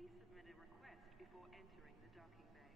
Please submit a request before entering the docking bay.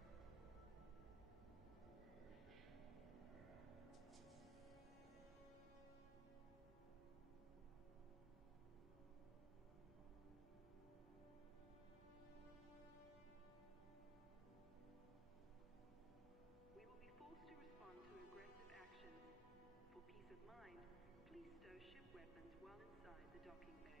mind, please stow ship weapons while inside the docking bay.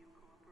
you. who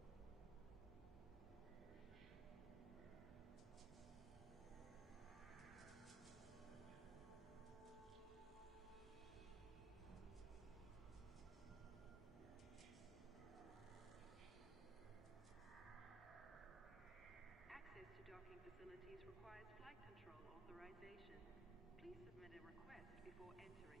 Please submit a request before entering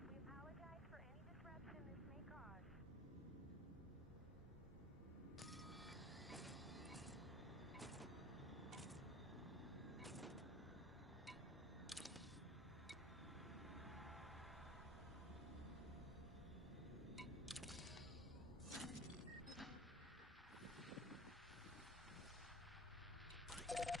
you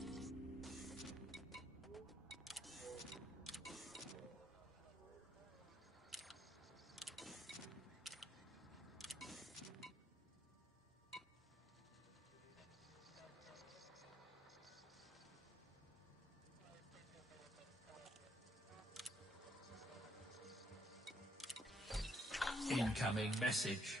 Incoming message.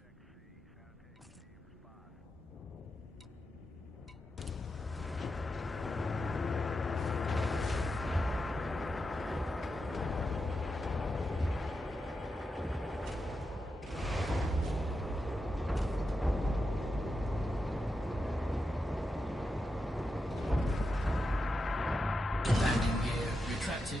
Landing gear retracted.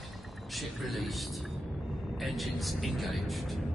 Ship released. Engines engaged.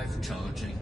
Drive charging.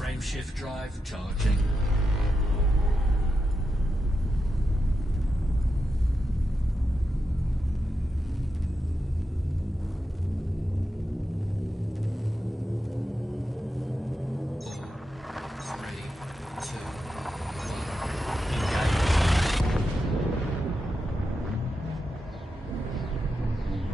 Frameshift drive charging.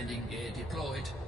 Landing gear deployed.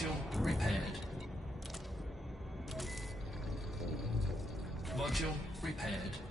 Module repaired. Module repaired.